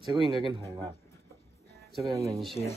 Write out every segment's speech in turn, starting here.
这个应该更痛啊，这个要硬些。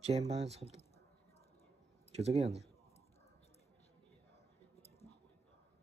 肩膀差不多，就这个样子。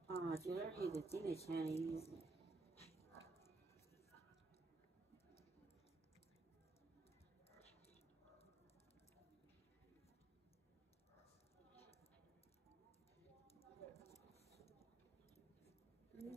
啊，就那儿一个整得浅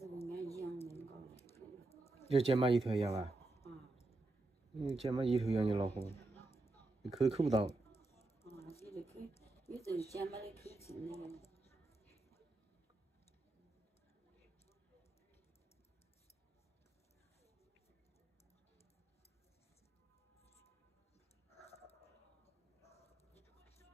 的意思。你这个按一头一样啊？啊。嗯，肩膀一头羊就恼火。你抠都抠不到。啊，你的抠，你这个肩膀的抠劲那个。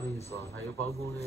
啥意思啊？还有包工的，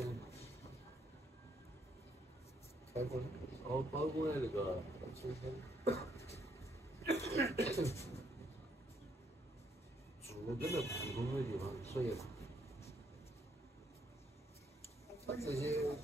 包工哦，包工的那个先生，住跟那办公的地方所以他这些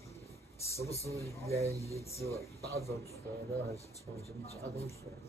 是不是原一直打造出来的，还是重新加工出来的？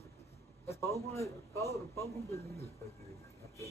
哎，包工的包包工本身就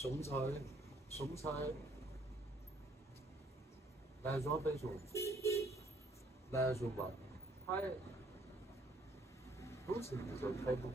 可以，对吧？松菜，松菜，南双北松，南松吧，他，都是那种海东。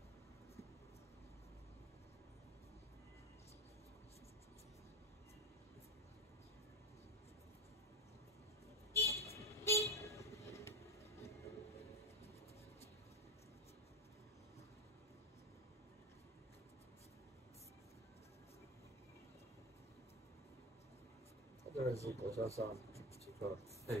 这是多少上这个？哎，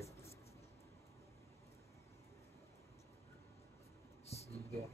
十一点。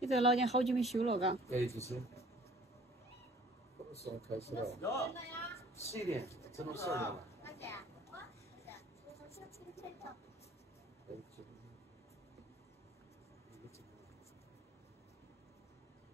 你这个老店好久没修了，嘎？哎，就是。什么时候开始的？十一点，整到十二点了。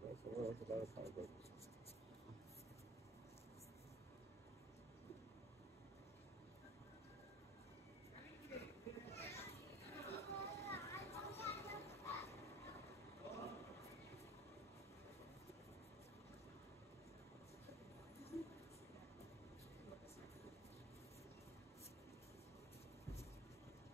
我我我给大家看一个。